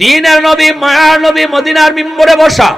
দিনের নবী, মায়ার নবী, মদিনার মিম্বরে বসা।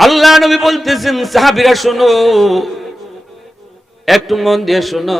আল্লাহ নবী বলতেছেন, সাহাবিরা, শোনো, একটু মন দিয়ে শোনো,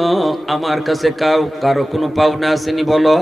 আমার কাছে কাউ, কারও কোনো পাওনা আসেনি, বলো।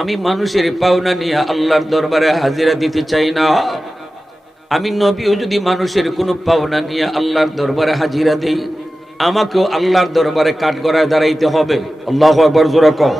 আমি মানুষের পাওনা নিয়ে আল্লাহর দরবারে হাজিরা দিতে চাই না। আমি নবীও যদি মানুষের কোনো পাওনা নিয়ে আল্লাহর দরবারে হাজিরা দেই, আমাকেও আল্লাহর দরবারে কাঠগড়ায় দাঁড়াইতে হবে। আল্লাহ একবার জোরা কও।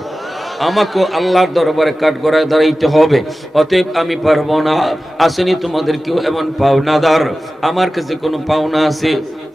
আমাকেও আল্লাহর দরবারে কাঠগড়ায় দাঁড়াইতে হবে। অতএব আমি পারব না। আসেনি তোমাদের কেউ এমন পাওনাদার। আমার কাছে কোনো পাওনা আছে?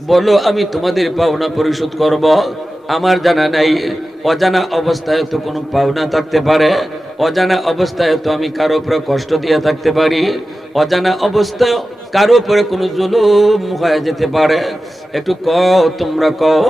বলো, আমি তোমাদের পাওনা পরিশোধ করব। আমার জানা নাই, অজানা অবস্থায় তো কোনো পাওনা থাকতে পারে। অজানা অবস্থায় তো আমি কারও উপরে কষ্ট দিয়ে থাকতে পারি। অজানা অবস্থায় কারও উপরে কোনো জুলুম হয়ে যেতে পারে। একটু কও, তোমরা কও,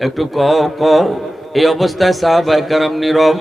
একটু কও কও। এই অবস্থায় সাহাবাই কারাম নীরব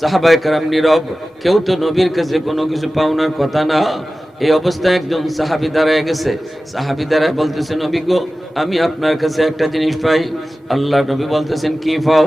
সাহাবাই কারাম নীরব, কেউ তো নবীর কাছে কোনো কিছু পাওনার কথা না। এই অবস্থায় একজন সাহাবি দাঁড়ায় গেছে। সাহাবি দাঁড়ায় বলতেছে, নবী গো, আমি আপনার কাছে একটা জিনিস পাই। আল্লাহ নবী বলতেছেন, কি পাও?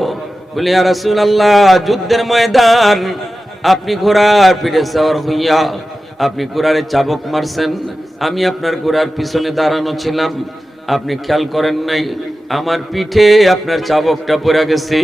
বলি আর রাসূল আল্লাহ যুদ্ধের ময়দান। আপনি ঘোড়ার পিঠে সওয়ার হইয়া আপনি ঘোড়ারে চাবক মারছেন। আমি আপনার ঘোড়ার পিছনে দাঁড়ানো ছিলাম। আপনি খেয়াল করেন নাই। আমার পিঠে আপনার চাবকটা পড়ে গেছে।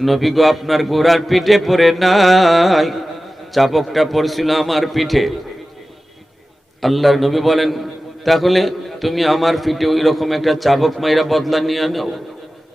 নবী গো, আপনার ঘোড়ার পিঠে পড়ে নাই। চাবকটা পড়ছিল আমার পিঠে। আল্লাহর নবী বলেন, তাহলে তুমি আমার পিঠে ওই রকম একটা চাবক মাইরা বদলা নিয়ে নাও।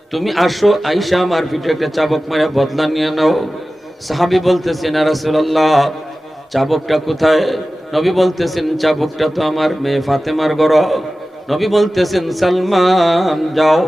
তুমি আসো, আইসা আমার পিঠে একটা চাবক মাইরা বদলা নিয়ে নাও। সাহাবি বলতেছেন রাসূলুল্লাহ, চাবকটা কোথায়? নবী বলতেছেন, চাবকটা তো আমার মেয়ে ফাতেমার ঘর। নবী বলতেছেন, সালমান, যাও।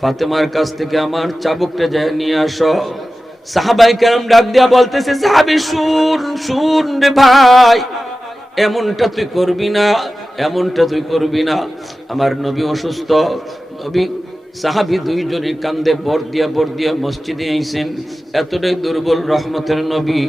ফাতেমার কাছ থেকে আমার চাবুকটা যায় নিয়ে আসো। সাহাবাই কেরাম ডাক দিয়া বলতেছে, সাহাবি, শুন শুন রে ভাই। এমনটা তুই করবি না, এমনটা তুই করবি না। আমার নবী অসুস্থ। নবী, সাহাবি দুইজনের কান্দে বর দিয়া বর দিয়া মসজিদে আইছেন। এতটাই দুর্বল রহমতের নবী।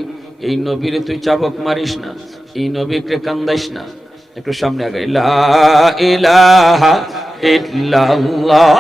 এই নবীরে তুই চাবক মারিস না, এই নবীকে কান্দাইস না। একটু সামনে আগে ইলাহা ইল্লাল্লাহ।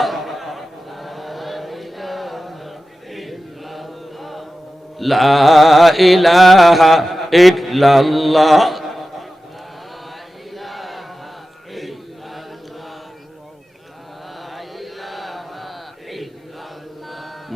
লা ইলাহা ইল্লাল্লাহ।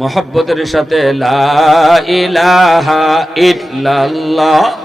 মোহব্বতের সাথে লা ইলাহা ইল্লাল্লাহ।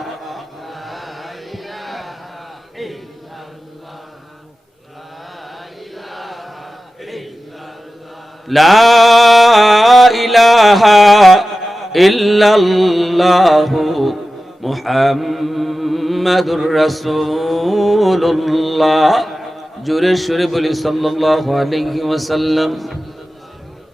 লা ইলাহা জোরে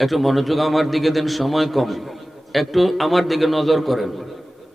একটু মনোযোগ আমার দিকে দেন, সময় কম। একটু আমার দিকে নজর করেন।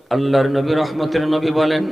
আল্লাহর নবী, রহমতের নবী বলেন,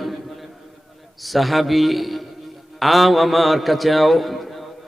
সাহাবি, আও আমার কাছে আও।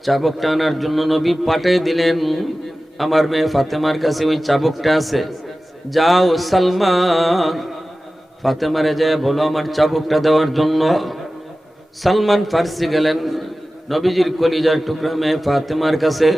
চাবকটা আনার জন্য নবী পাঠিয়ে দিলেন। আমার মেয়ে ফাতেমার কাছে ওই চাবকটা আছে। যাও সালমান, ফাতেমারে যায় বলো আমার চাবকটা দেওয়ার জন্য। সালমান ফার্সি গেলেন। নবীজির কলিজার টুকরা মেয়ে ফাতেমার কাছে।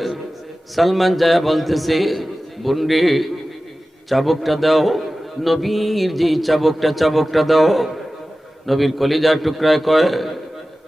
সালমান যায় বলতেছে, বুন্ডি, চাবকটা দাও। নবীর যে চাবকটা চাবকটা দাও। নবীর কলিজার টুকরায় কয়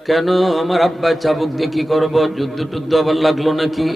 কেন আমার আব্বা চাবুক দিয়ে কি করব? যুদ্ধ টুদ্ধ আবার লাগল নাকি?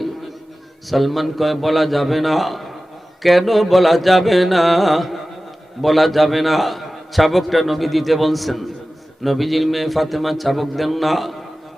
সালমান কয়, বলা যাবে না। কেন বলা যাবে না? বলা যাবে না। চাবকটা নবী দিতে বলছেন। নবীজির মেয়ে ফাতেমা চাবক দেন না।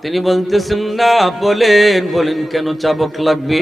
তিনি বলতেছেন, না, বলেন। বলেন, কেন চাবক লাগবে?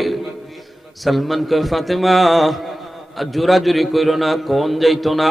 সালমান কয়, ফাতেমা, আর জোরাজুরি কইর না, কোন যাইতো না।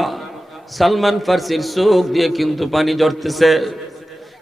সালমান ফার্সির চোখ দিয়ে কিন্তু পানি জড়তেছে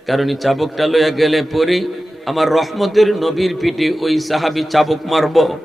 কারণ এই চাবকটা লইয়া গেলে পরে আমার রহমতের নবীর পিঠে ওই সাহাবি চাবক মারব।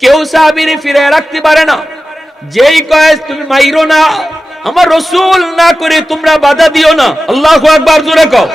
কেউ সাহাবির ফিরে রাখতে পারে না। যেই কয়েস, তুমি মাইরো না। আমার রসুল না করে তোমরা বাধা দিও না। আল্লাহ একবার জোরে কও।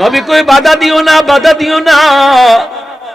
নবী কই বাধা দিও না, বাধা দিও না।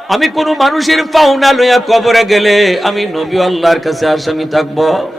আমি কোন মানুষের পাওনা লইয়া কবরে গেলে আমি নবী আল্লাহর কাছে আর আসামি থাকব।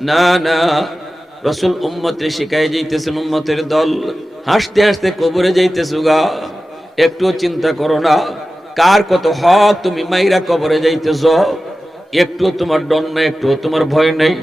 না না। রসুল উম্মতে শিখাই যাইতেছেন উম্মতের দল। হাসতে হাসতে কবরে যাইতেছু গা। একটু চিন্তা করো না। কার কত হক তুমি মাইরা কবরে যাইতেছ? একটু তোমার ডন নাই একটু তোমার ভয় নেই।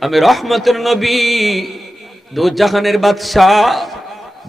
আমি রহমতের নবী দু জাহানের বাদশাহ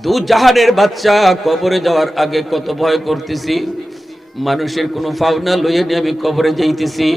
দু জাহানের বাচ্চা কবরে যাওয়ার আগে কত ভয় করতেছি। মানুষের কোনো ফাওনা লইয়ে নিয়ে আমি কবরে যাইতেছি।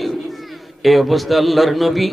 এই অবস্থা আল্লাহর নবী।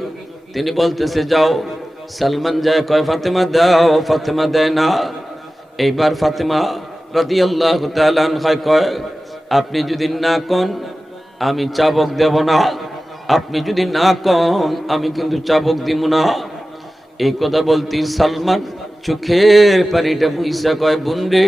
তিনি বলতেছে, যাও, সালমান যায়, কয়, ফাতেমা দাও, ফাতেমা দেয় না। এইবার ফাতেমা রাদি আল্লাহ কয়, আপনি যদি না কন, আমি চাবক দেব না। আপনি যদি না কন, আমি কিন্তু চাবক দিব না। এই কথা বলতে সালমান চোখের পানিটা মুইসা কয় বুনরে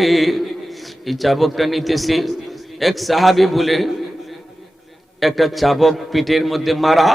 এই চাবকটা নিতেছি। এক সাহাবি বলে, একটা চাবক পিঠের মধ্যে মারা,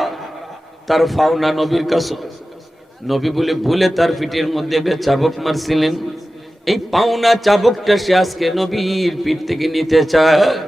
তার ফাওনা নবীর কাছে। নবী বলে, ভুলে তার পিঠের মধ্যে একটা চাবক মারছিলেন। এই পাওনা চাবকটা সে আজকে নবীর পিঠ থেকে নিতে চায়।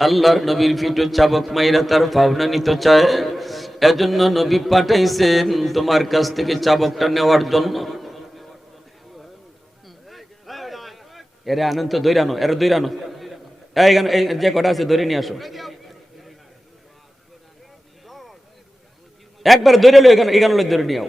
আল্লাহর নবীর পিঠও চাবক মাইরা তার পাওনা নিতে চায়। এজন্য নবী পাঠাইছেন তোমার কাছ থেকে চাবকটা নেওয়ার জন্য। এরে আনন্দ, দৈরানো, এর দৈরানো। এই গান- এই যে কটা আছে, ধরে নিয়ে আসো। একবার ধরে লো এখানে এখানে ধরে নিয়ে আও।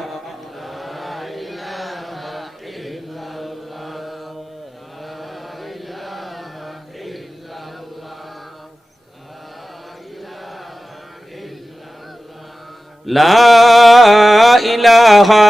লা ইলাহা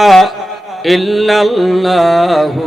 ইল্লাল্লাহু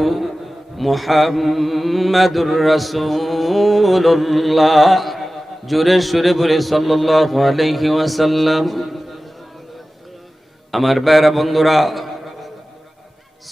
মুহাম্মাদুর রাসূলুল্লাহ। জোরে সুরে বলে সাল্লাল্লাহু আমার বেড়া বন্ধুরা,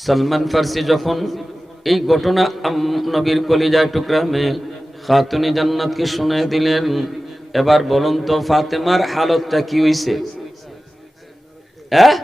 সলমান ফার্সি যখন এই ঘটনা নবীর কলিজায় টুকরামে খাতুনি জান্নাতকে শুনে দিলেন, এবার বলুন তো ফাতেমার হালতটা কি হইছে? হ্যাঁ?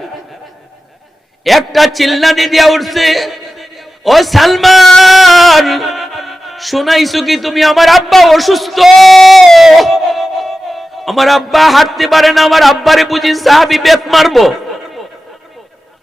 একটা চিল্লানি দিয়া উঠছে, ও সালমান, শুনাইছো কি তুমি আমার আব্বা অসুস্থ? আমার আব্বা হাঁটতে পারে না, আমার আব্বারে বুঝি সাহাবি বেত মারবো।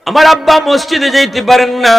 আমার আব্বা মসজিদে যাইতে পারেন না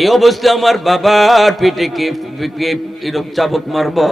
এই অবস্থায় আমার বাবার পিঠে কে এরকম চাবক মারবো?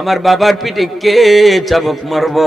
আমার বাবার পিঠে কে চাবক মারবো?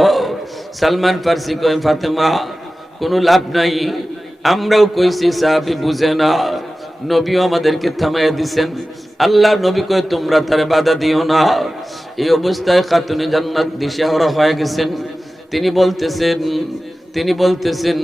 সালমান ফার্সি কয় ফাতেমা কোনো লাভ নাই। আমরাও কইছি, সাহাবি বুঝে না। নবীও আমাদেরকে থামাইয়া দিছেন। আল্লাহ নবী কয়, তোমরা তারে বাধা দিও না। এই অবস্থায় খাতুনে জান্নাত দিশেহারা হয়ে গেছেন। তিনি বলতেছেন তিনি বলতেছেন,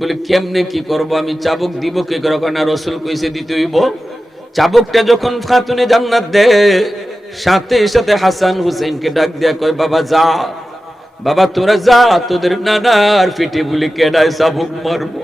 বলে, কেমনে কি করব? আমি চাবুক দিব কি করে? না, রসুল কইছে দিতে হইব। চাবুকটা যখন খাতুনে জান্নাত দে সাথে সাথে হাসান হুসেনকে ডাক দিয়া কয়, বাবা, যা। বাবা, তোরা যা, তোদের নানার পিঠে বুলি কেডায় চাবুক মারবো।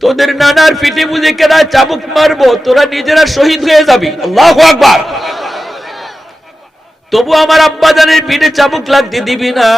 তোদের নানার পিঠে বুঝে কেডায় চাবুক মারবো, তোরা নিজেরা শহীদ হয়ে যাবি। আল্লাহ আকবার। তবু আমার আব্বা জানের পিঠে চাবুক লাগতে দিবি না।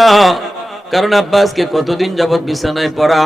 কারণ আব্বাসকে কতদিন যাবৎ বিছানায় পড়া।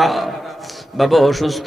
বাবা অসুস্থ।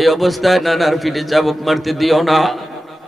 এই অবস্থায় নানার পিঠে চাবুক মারতে দিও না।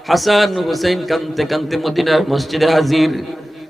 হাসান হুসেন কানতে কানতে মদিনার মসজিদে হাজির।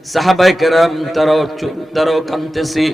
সাহাবাই কেরাম তারাও তারাও কানতেছি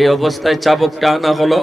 এই অবস্থায় চাবকটা আনা হলো,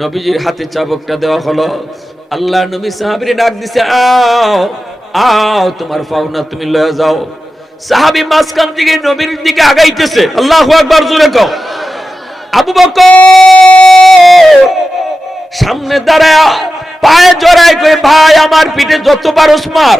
নবীজির হাতে চাবকটা দেওয়া হলো। আল্লাহ নবী সাহাবিরে ডাক দিছে, আও আও, তোমার পাওনা তুমি লয়ে যাও। সাহাবি মাঝখান থেকে নবীর দিকে আগাইতেছে। আল্লাহু আকবার, জোরে কও। আবু বকর সামনে দাঁড়ায় পায়ে জড়ায় কই ভাই, আমার পিঠে যত পারস মার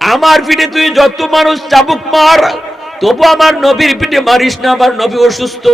আমার পিঠে তুই যত মানুষ চাবুক মার, তবু আমার নবীর পিঠে মারিস না, আমার নবী অসুস্থ।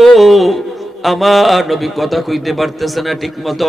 আমার নবী কথা কইতে পারতেছে না ঠিক মতো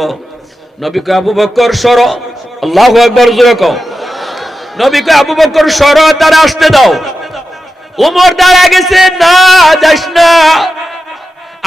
নবীকে আবু বকর সর, আল্লাহু আকবার জোরে কও। নবীকে আবু বকর সর, তারা আসতে দাও। উমর দাঁড়া গেছে, না, যাস না।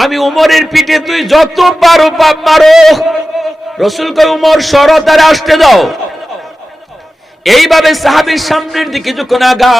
আমি উমরের পিঠে তুই যত পারো পাপ মারো রসুল কয়, উমর, সর, তারা আসতে দাও। এইভাবে সাহাবির সামনের দিকে যখন আগা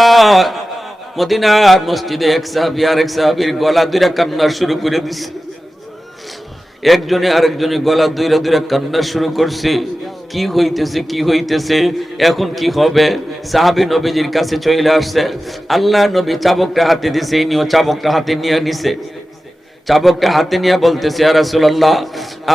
মদিনার মসজিদে এক সাহাবি আর এক সাহাবির গলা দুইরা কান্না শুরু করে দিছে। একজনে আরেকজনে গলা দুইরা দুইরা কান্না শুরু করছে। কি হইতেছে কি হইতেছে, এখন কি হবে? সাহাবি নবীজির কাছে চলে আসছে। আল্লাহ নবী চাবকটা হাতে দিছে ইনিও চাবকটা হাতে নিয়ে নিছে। চাবকটা হাতে নিয়ে বলতেছে আর রাসূলুল্লাহ,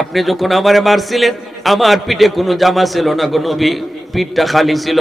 আপনি যখন আমারে মারছিলেন, আমার পিঠে কোনো জামা ছিল না গো নবী। পিঠটা খালি ছিল।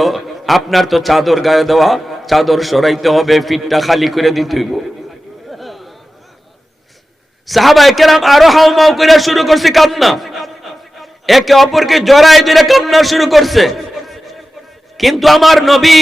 আপনার তো চাদর গায়ে দেওয়া, চাদর সরাইতে হবে, পিঠটা খালি করে দিতে হইব। সাহাবায়ে কেরাম আরও হাউমাউ করে শুরু করছে কান্না। একে অপরকে জড়াই দিলে কান্না শুরু করছে। কিন্তু আমার নবী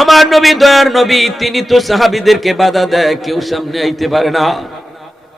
আমার নবী, দয়ার নবী, তিনি তো সাহাবীদেরকে বাধা দেয়, কেউ সামনে আইতে পারে না।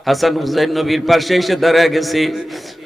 হাসান হুসাইন নবীর পাশে এসে দাঁড়ায় গেছি।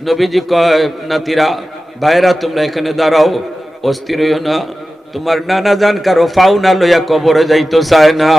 নবীজি কয়, নাতিরা ভাইরা, তোমরা এখানে দাঁড়াও, অস্থির হইও না। তোমার নানা জান কারও ফাউনা লইয়া কবরে যাইতো চায় না।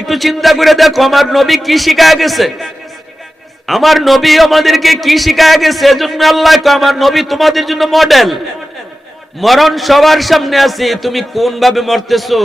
একটু চিন্তা করে দেখো, আমার নবী কি শিখায় গেছে? আমার নবী আমাদেরকে কি শিখায় গেছে? আল্লাহ আমার নবী তোমাদের জন্য মডেল মরণ সবার সামনে আছে, তুমি কোন ভাবে মরতেছো?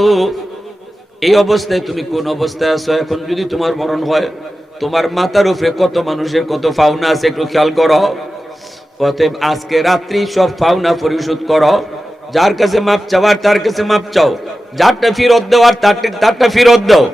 এই অবস্থায় তুমি কোন অবস্থায় আছো? এখন যদি তোমার মরণ হয় তোমার মাথার উপরে কত মানুষের কত ফাউনা আছে একটু খেয়াল করো। অতএব আজকে রাত্রি সব ফাউনা পরিশোধ করো। যার কাছে মাপ চাওয়ার তার কাছে মাপ চাও। যারটা ফেরত দেওয়ার তারটা তারটা ফেরত দাও।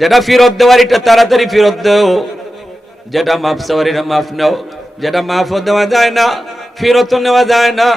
যেটা ফেরত দেওয়ার এটা তাড়াতাড়ি ফেরত দাও। যেটা মাপ চাওয়ার এটা মাফ নাও। যেটা মাফও দেওয়া যায় না, ফেরতও নেওয়া যায় না,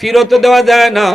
ফেরতও দেওয়া যায় না।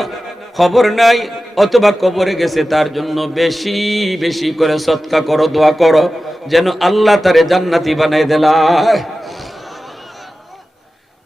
খবর নাই, অথবা কবরে গেছে তার জন্য বেশি বেশি করে সৎকা করো, দোয়া করো, যেন আল্লাহ তারে জান্নাতি বানাই দেলায়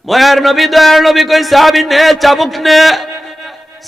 ময়ার নবী, দয়ার নবী কই, সাহাবি নে, চাবুক নে।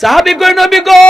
সাহাবি কই, নবী গো?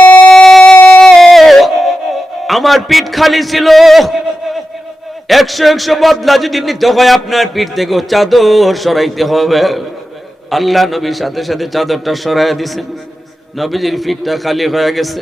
আমার পিঠ খালি ছিল। একশো একশো বদলা যদি নিতে হয় আপনার পিঠ থেকে চাদর সরাইতে হবে। আল্লাহ নবীর সাথে সাথে চাদরটা সরাইয়া দিছেন। নবীজির পিঠটা খালি হয়ে গেছে।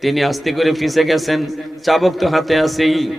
তিনি আস্তে করে ফিসে গেছেন। চাবক তো হাতে আসেই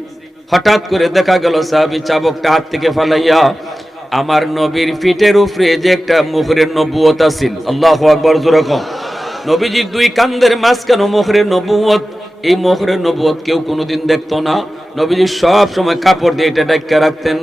হঠাৎ করে দেখা গেল সাহাবি চাবকটা হাত থেকে ফালাইয়া আমার নবীর পিঠের উপরে যে একটা মুখরের নবুয়ত আছিল। আল্লাহ আকবর যেরকম নবীজির দুই কান্দের মাঝখানে মুখরের নবুয়ত এই মোহরের নবুয়ত কেউ কোনোদিন দেখতো না। নবীজি সব সময় কাপড় দিয়ে এটা ডাক্কা রাখতেন।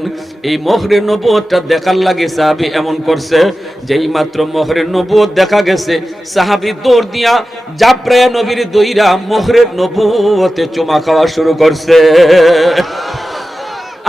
এই মোহরের নবুয়তটা দেখার লাগে সাহাবি এমন করছে যে এই মাত্র মোহরের নবুয়ত দেখা গেছে। সাহাবি দৌড় দিয়া জাপড়ায়া নবীর দইরা মোহরের নবুয়তে চুমা খাওয়া শুরু করছে।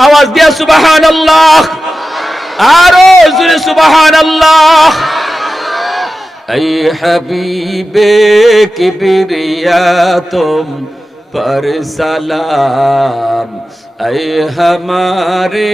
আওয়াজ দিয়া সুবাহান আল্লাহ আরও জোরে সুবাহান আল্লাহ ऐ हबीबे किबरिया, तुम पर सलाम। ऐ हमारे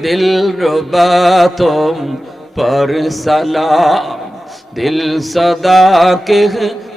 दिल रुबा, तुम पर सलाम। दिल सदा के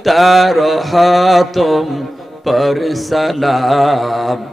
तारहा तुम पर सलाम।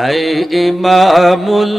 ऐ इमामुल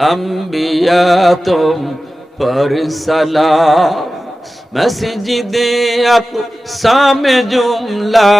अम्बिया तुम पर सलाम। মসজিদ সামে জুমলা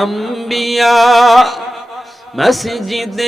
আম্বিয়া। মসজিদ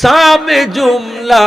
সামে জুমলা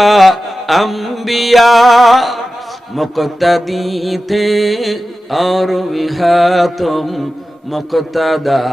আম্বিয়া। মুক্তদি থে আর বিহা তুম মুক্তদা।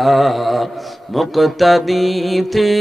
মুক্তদি থে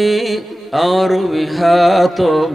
আর বিহা তুম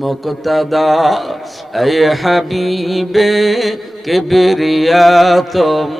মকতাদা এ হাবিবে কিবরিয়া তুম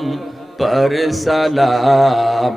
পর সালাম।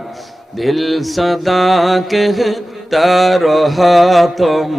দিল সদা কেহতা রহা তুম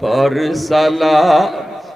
পর সালাম।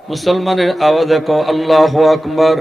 মুসলমানের আওয়াজে কো আল্লাহু আকবার।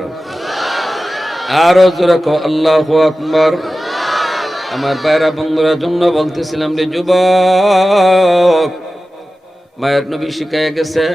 আরও জোরে কো আল্লাহু আকবার। আমার বাইরা বন্ধুরা, জন্য বলতেছিলাম রে যুবক মায়ের নবী শিখাইয়া গেছে,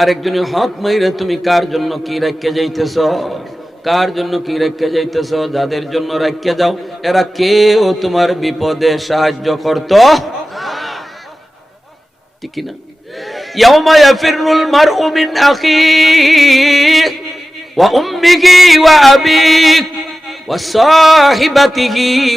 আরেকজনের হক মাইরে তুমি কার জন্য কি রেখে যাইতেছ? কার জন্য কি রেখে যাইতেছ? যাদের জন্য রেখে যাও, এরা কেউ তোমার বিপদে সাহায্য করত? ঠিক না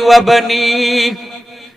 ওয়া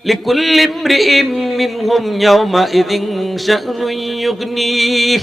لكل امرئ منهم يومئذ شأن يغنيه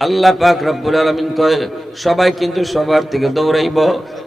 আল্লাহ পাক রব্বুল আলামিন কয় সবাই কিন্তু সবার থেকে দৌড়াইব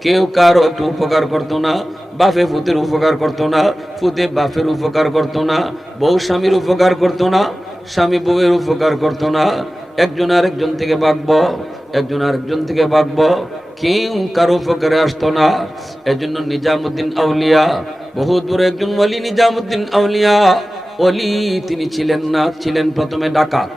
কেউ কারো একটু উপকার করতো না বাপে ফুতের উপকার করতো না ফুতে বাপের উপকার করতো না বউ স্বামীর উপকার করতো না স্বামী বউয়ের উপকার করতো না একজন আরেকজন থেকে ভাগবো একজন আরেকজন থেকে ভাগবো। কেউ কারও উপকারে আসতো না। এজন্য নিজামুদ্দিন আউলিয়া, বহু দূরে একজন ওলি নিজামুদ্দিন আউলিয়া অলি তিনি ছিলেন না, ছিলেন প্রথমে ডাকাত।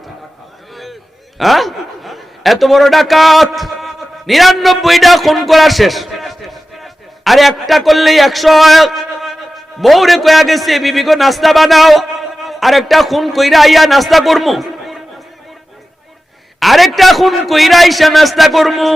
হ্যাঁ? এত বড় ডাকাত! নিরানব্বইটা খুন করা শেষ। আর একটা করলেই একশো বউরে কয়া গেছে বিবিগো নাস্তা বানাও। আর একটা খুন কইরা আইয়া নাস্তা করমু। আরেকটা খুন কইরা আইসা নাস্তা করমু।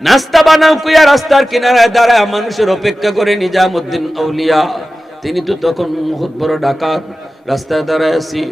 নাস্তা বানাও কইয়া রাস্তার কিনারায় দাঁড়ায় মানুষের অপেক্ষা করে নিজামুদ্দিন আউলিয়া। তিনি তো তখন বহুত বড় ডাকাত। রাস্তায় দাঁড়ায় আছি।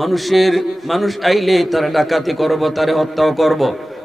মানুষের, মানুষ আইলে তারা ডাকাতি করব, তারে হত্যাও করব।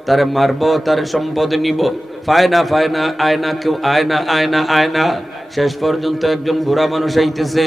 তারে মারব, তারে সম্পদ নিব। ফায়না ফায়না, আয়না কেউ আয়না আয়না আয়না। শেষ পর্যন্ত একজন বুড়া মানুষ আইতেছে।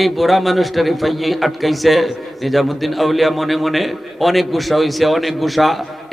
এই বুড়া মানুষটারে পাইয়ে আটকাইছে। নিজামুদ্দিন আউলিয়া মনে মনে, অনেক গুসা হইছে, অনেক গুসা।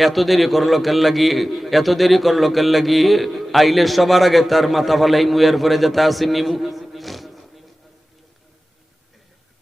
এত দেরি করল কেন লাগি? এত দেরি করল কেন লাগি? আইলে সবার আগে তার মাথা ফালাই মুয়ের পরে যেতে আসেনি মু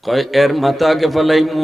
কয়, এর মাথা আগে ফালাই মু।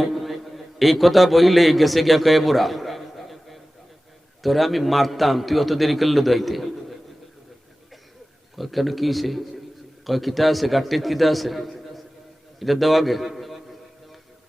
এই কথা বইলে গেছে গিয়া কয়ে বুড়া তোরে আমি মারতাম, তুই অত দেরি করল দইতে কেন কি হইছে? কয়, কিতা আছে? গাঠটির কিতা আছে? এটা দেওয়া গে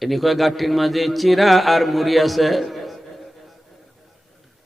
এনি কয় গাঠটির মাঝে চিরা আর মুড়ি আছে।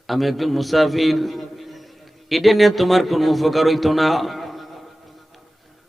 আমি একজন মুসাফির। এটা নিয়ে তোমার কোনো উপকার হইতো না।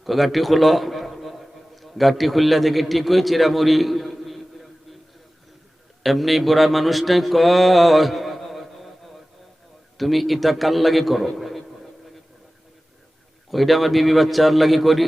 গাঠটি খুলো। গাঠটি খুললে দেখে ঠিক হয়ে চিরা মুড়ি। এমনি বুড়া মানুষটাই কয় তুমি এটা কার লাগে করো? কইটা আমার বিবি বাচ্চার লাগি করি?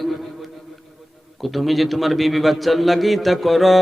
তুমি যে তোমার বিবি বাচ্চার লাগি তা করো।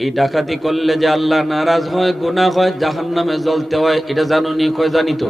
এই ডাকাতি করলে যে আল্লাহ নারাজ হয়, গুনাহ হয় জাহান নামে জ্বলতে হয়, এটা জানো নি, কয় জানি তো?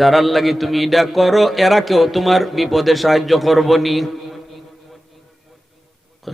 যারার লাগি তুমি এটা করো, এরা কেউ তোমার বিপদে সাহায্য করব নি।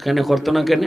কেন করতো না কেন?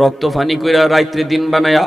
রক্ত ফানি কইরা রাত্রে দিন বানায়া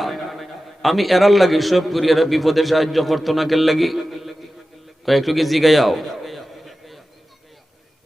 আমি এরার লাগি, সব করি এরা বিপদে সাহায্য করতো না কেন লাগি? একটু কি জিগাইয়াও?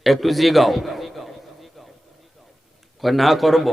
একটু জিগাও। না করব।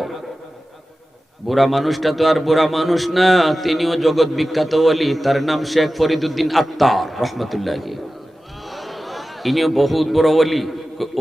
বুড়া মানুষটা তো আর বুড়া মানুষ না, তিনিও জগৎ বিখ্যাত অলি তার নাম শেখ ফরিদুদ্দিন আত্মার রহমতুল্লাহ। ইনিও বহুত বড় অলি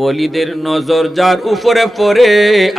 অলিদের নজর যার উপরে পরে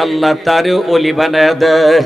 আল্লাহ তারেও অলি বানায় দেয়।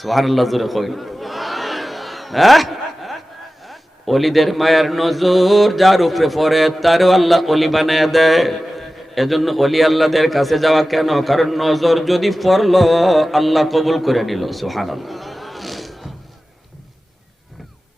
সুবহানাল্লাহ, জোরে কইন। হ্যাঁ অলিদের মায়ের নজর যার উপরে পড়ে, তারও আল্লাহ অলি বানায় দেয়। এজন্য অলি আল্লাহদের কাছে যাওয়া কেন? কারণ নজর যদি পড়ল, আল্লাহ কবুল করে নিল, সুবহানাল্লাহ।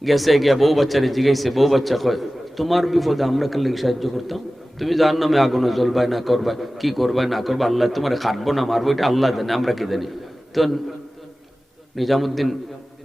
গেছে গিয়া বউ বাচ্চারে জিগাইছে বউ বাচ্চা কয়, তোমার বিপদে আমরা কেন লাগি সাহায্য করতাম? তুমি যার নামে আগুনে জ্বলবাই না করবা কি করবাই না করবা আল্লাহ তোমার খাটবো না, মারবো, এটা আল্লাহ জানে, আমরা কি জানি? তো নিজামুদ্দিন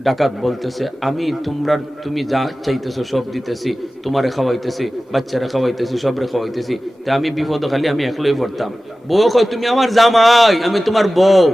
ডাকাত বলতেছে, আমি তোমরা, তুমি যা চাইতেছো সব দিতেছি, তোমারে খাওয়াইতেছি, বাচ্চারা খাওয়াইতেছি, সবরে খাওয়াইতেছি। তা আমি বিপদ খালি আমি একলাই পড়তাম। বউ কয়, তুমি আমার জামাই, আমি তোমার বউ।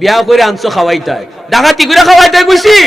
বিয়া করে আনছো খাওয়াইতাই ডাকাতি করে খাওয়াইতাই বুঝছি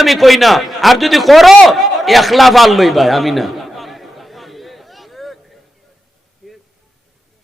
আমি কই না। আর যদি করো, একলা ফাল লইবা আমি না।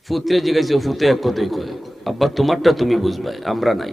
ফুতরে জিগাইছে ফুতে এক কথাই কয়, আব্বা, তোমারটা তুমি বুঝবাই আমরা নাই।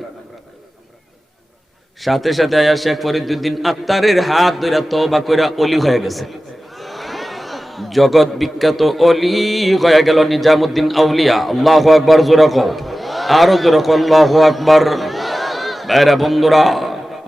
সাথে সাথে আয়া শেখ ফরিদুদ্দিন আত্মারের হাত ধরে তবা কইরা অলি হয়ে গেছে। জগৎ বিখ্যাত অলি হয়ে গেল নিজামুদ্দিন আউলিয়া। আল্লাহ আকবার, জোরা কও। আরও জোরা কও, আল্লাহ আকবার। বাইরা বন্ধুরা,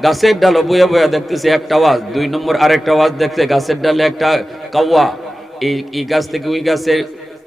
গাছের ডাল বইয়া বইয়া দেখতেছে একটা আওয়াজ, দুই নম্বর আরেকটা আওয়াজ দেখছে গাছের ডালে একটা কাওয়া। এই এই গাছ থেকে ওই গাছের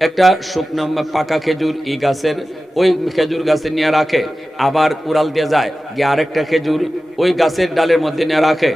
একটা শুকনো পাকা খেজুর এই গাছের, ওই খেজুর গাছে নিয়ে রাখে, আবার উড়াল দিয়ে যায়, গিয়ে আরেকটা খেজুর ওই গাছের ডালের মধ্যে নিয়ে রাখে।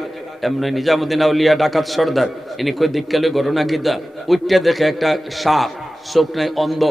এমনি নিজামুদ্দিন আউলিয়া ডাকাত সর্দার, ইনি কই দীক্ষালে ঘটনা গীতা উঠতে দেখে একটা সাপ, শুকনায় অন্ধ,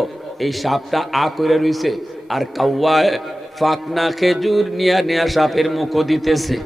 এই সাপটা আ করে রইছে, আর কাউয়ায় ফাকনা খেজুর নিয়া নিয়া সাপের মুখ দিতেছে।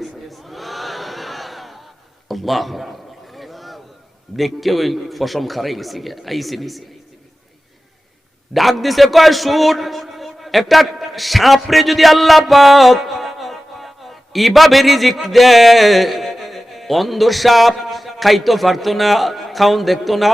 আল্লাহ দেখকে ওই ফসম খারাই গেছি গে আইসি নিছি। ডাক দিছে, কয় শুট একটা সাপরে যদি আল্লাহ পাক ইভাবে রিজিক দে অন্ধ সাপ খাইতে পারতো না, খাওন দেখতো না,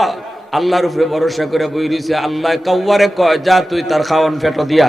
আল্লাহর উপরে ভরসা করে বই রইছে, আল্লাহ কাউয়ারে কয়, যা, তুই তার খাওয়ান ফেটো দিয়া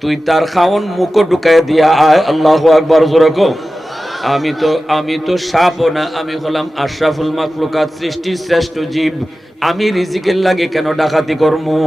তুই তার খাওয়ান মুখো ঢুকায় দিয়া আয়। আল্লাহ একবার জোরে কো আমি তো আমি তো সাপও না, আমি হলাম আশরাফুল মাকলুকাত সৃষ্টির শ্রেষ্ঠ জীব। আমি রিজিকের লাগে কেন ডাকাতি করমু?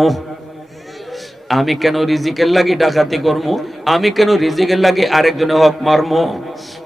আমি কেন রিজিকের লাগি ডাকাতি করমু? আমি কেন রিজিকের লাগি আরেকজনে হক মারমু?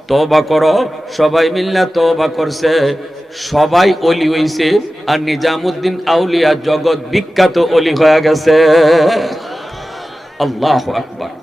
তবা করো, সবাই মিল্লা তবা করছে। সবাই অলি হইছে আর নিজামুদ্দিন আউলিয়া জগৎ বিখ্যাত অলি হয়ে গেছে। আল্লাহ আকবার।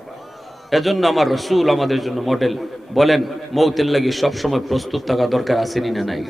এজন্য আমার রসুল আমাদের জন্য মডেল বলেন, মৌতের লাগি সবসময় প্রস্তুত থাকা দরকার আসেনি না নাই?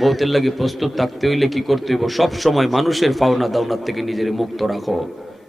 মৌতের লাগি প্রস্তুত থাকতে হইলে কি করতে হইব? সবসময় মানুষের ফাওনা দাওনার থেকে নিজের মুক্ত রাখো।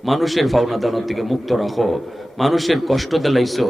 মানুষের ফাওনা দাওনার থেকে মুক্ত রাখো। মানুষের কষ্ট দিলাইছো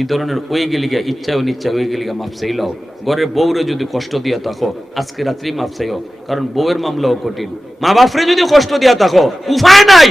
এই ধরনের ওই গেলিগা ইচ্ছা ও নিচ্ছা ওই গেলিগা মাপ চাইলাও। ঘরের বউরে যদি কষ্ট দিয়া থাকো, আজকে রাত্রি মাপ চাইও, কারণ বউয়ের মামলাও কঠিন। মা বাপরে যদি কষ্ট দিয়া থাকো, উপায় নাই।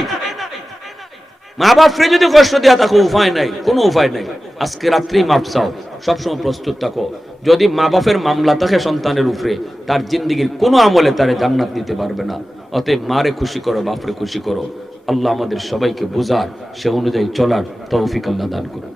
মা বাপরে যদি কষ্ট দেওয়া থাকো, উপায় নাই, কোনো উপায় নাই। আজকে রাত্রি মাপ চাও, সবসময় প্রস্তুত থাকো। যদি মা বাপের মামলা থাকে সন্তানের উপরে, তার জিন্দিগির কোনো আমলে তারে জান্নাত দিতে পারবে না। অতএব মারে খুশি করো, বাপরে খুশি করো। আল্লাহ আমাদের সবাইকে বুঝার, সে অনুযায়ী চলার তৌফিক আল্লাহ দান করুন।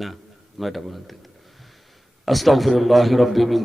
না, নয়টা পর্যন্ত। আস্তাগফিরুল্লাহ রাব্বি মিন